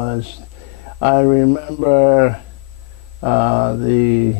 was I remember uh, the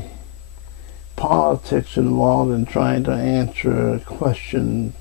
politics involved in trying to answer question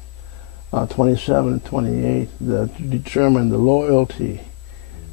uh, 27 and 28 that to determine the loyalty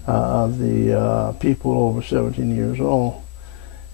uh, of the uh, people over 17 years old.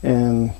And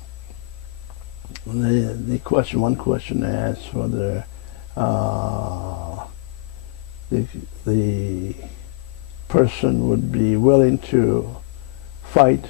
the, the question, one question asked whether uh, the, the person would be willing to fight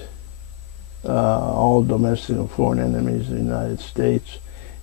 uh, all domestic and foreign enemies of the United States,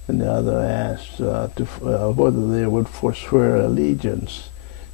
and the other asked uh, to, uh, whether they would forswear allegiance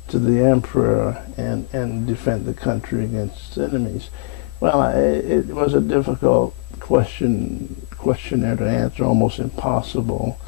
to the emperor and, and defend the country against enemies. Well, it, it was a difficult question questionnaire to answer, almost impossible,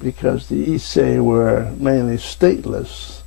because the Issei were mainly stateless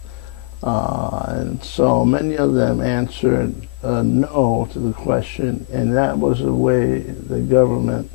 uh, and so many of them answered uh, no to the question, and that was the way the government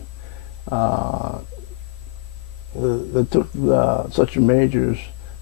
uh, that took the, such measures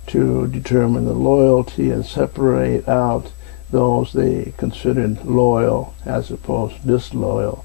to determine the loyalty and separate out those they considered loyal as opposed to disloyal.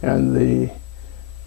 And the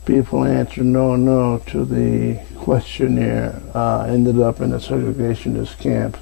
people answered no, no to the questionnaire uh, ended up in a segregationist camp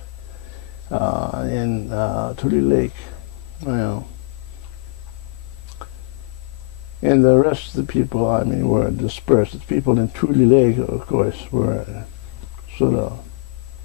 uh, in uh, Tule Lake. And the rest of the people, I mean, were dispersed. The people in Tule Lake, of course, were sort of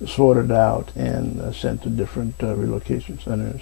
sorted out and uh, sent to different uh, relocation centers.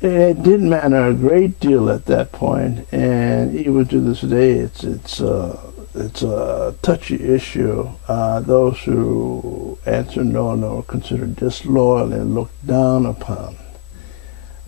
It didn't matter a great deal at that point, and even to this day, it's it's uh, it's a touchy issue. Uh, those who answer no no are considered disloyal and looked down upon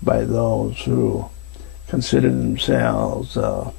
by those who consider themselves uh,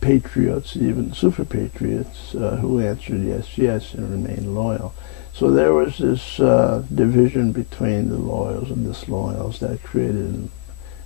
patriots, even super patriots, uh, who answered yes yes and remained loyal. So there was this uh, division between the loyals and disloyals that created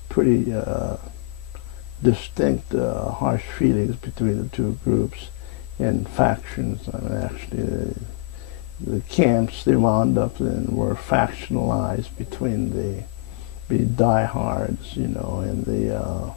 pretty uh, distinct, uh, harsh feelings between the two groups and factions. I mean, actually, the, camps they wound up in were factionalized between the the diehards, you know, and the uh,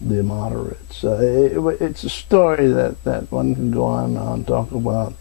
the moderates. Uh, it, it's a story that, that one can go on and talk about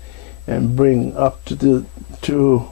and bring up to the to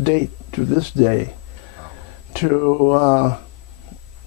date to this day to uh,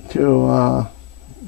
to uh,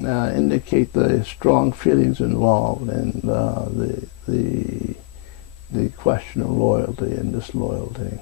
uh, indicate the strong feelings involved and uh, the the the question of loyalty and disloyalty.